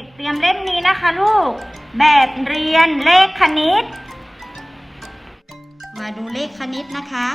็กๆ เตรียมเล่มนี้นะคะลูก แบบเรียนเลขคณิต มาดูเลขคณิตนะคะ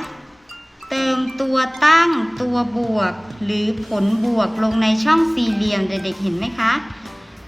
เติมตัวตั้งตัวบวก หรือผลบวกลงในช่องสี่เหลี่ยมเด็กๆเห็นไหมคะ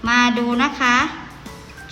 มาดูนะคะ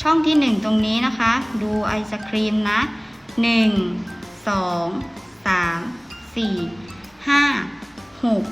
ช่องที่หนึ่งตรงนี้นะคะ ดูไอศครีมนะหนึ่งสองสามสี่ห้าหก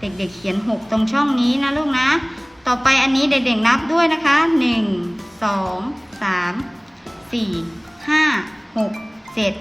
เด็กๆเขียนหกตรงช่องนี้นะลูกนะ ต่อไปอันนี้เด็กๆนับด้วยนะคะหนึ่งสองสามสี่ห้าหกเจ็ด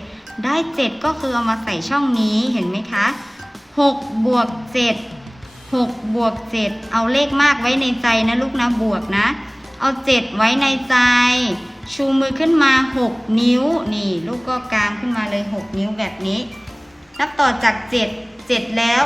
ได้เจ็ดก็คือเอามาใส่ช่องนี้เห็นไหมคะหกบวกเจ็ดหกบวกเจ็ดเอาเลขมากไว้ในใจนะลูกนะบวกนะ เอาเจ็ดไว้ในใจ ชูมือขึ้นมาหกนิ้วนี่ลูกก็กางขึ้นมาเลยหกนิ้วแบบนี้ นับต่อจากเจ็ดเจ็ดแล้ว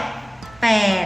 แปด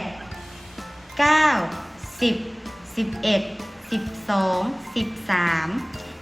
เก้าสิบเอ็ดสิบสองสิบสาม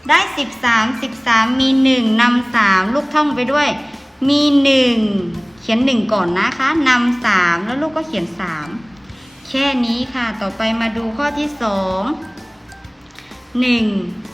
ได้สิบสามสิบสามมีหนึ่งนำสามลูกท่องไปด้วย มีหนึ่งเขียนหนึ่งก่อนนะคะนำสามแล้วลูกก็เขียนสามแค่นี้ค่ะ ต่อไปมาดูข้อที่สองหนึ่ง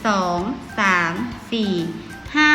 สองสามสี่ห้า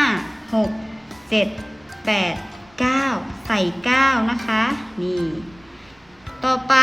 หกเจ็ดแปดเก้าใส่เก้านะคะ นี่ต่อไป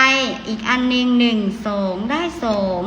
อีกอันหนึ่งหนึ่งสองได้สอง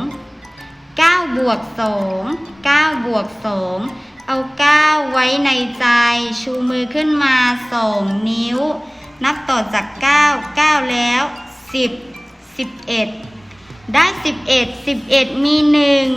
บวกสองเก้าบวกสองเอาเก้าไว้ในใจ ชูมือขึ้นมาสองนิ้ว นับต่อจากเก้าเก้าแล้วสิบสิบเอ็ดได้สิบเอ็ดสิบเอ็ดมีหนึ่ง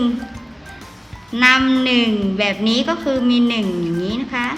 นำหนึ่งแบบนี้ก็คือมีหนึ่งอย่างนี้นะคะ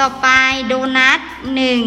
ต่อไปโดนัทหนึ่ง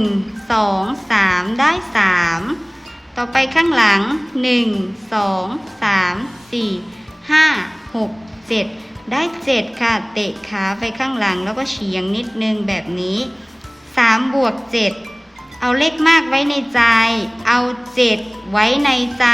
สองสามได้สามต่อไปข้างหลังหนึ่งสองสามสี่ห้า หกเจ็ดได้เจ็ดค่ะ เตะขาไปข้างหลังแล้วก็เฉียงนิดนึงแบบนี้สามบวกเจ็ดเอาเลขมากไว้ในใจ เอาเจ็ดไว้ในใจ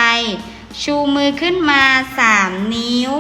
ชูมือขึ้นมาสามนิ้ว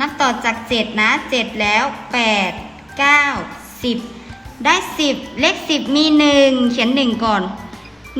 นับต่อจาก 7 นะ 7 แล้ว 8 9 10ได้10เลข10มี1เขียน1ก่อน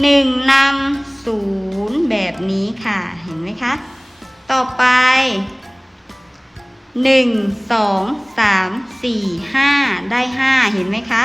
1นำ0แบบนี้ค่ะ เห็นไหมคะ ต่อไป1 2 3 4 5ได้5เห็นไหมคะ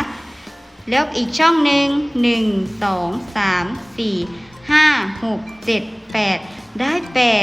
แล้วอีกช่องหนึ่ง1 2 3 4 5 6 7 8ได้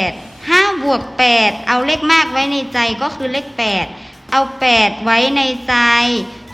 8 5บวก8เอาเลขมากไว้ในใจก็คือเลข8เอา8ไว้ในใจ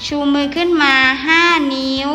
ชูมือขึ้นมา5นิ้ว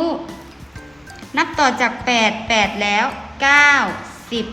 นับต่อจาก8 8แล้ว9 10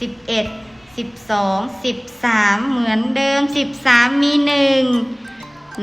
11 12 13เสิบสองสิบสามเหมือนเดิมสิบสามมีหนึ่ง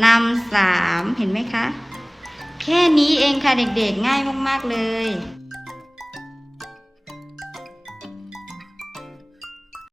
นำสามเห็นไหมคะ แค่นี้เองค่ะเด็กๆง่ายมาก ๆ เลย